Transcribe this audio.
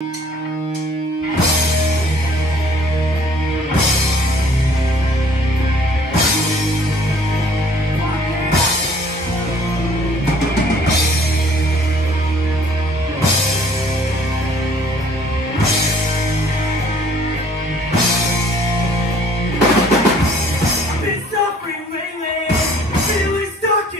Música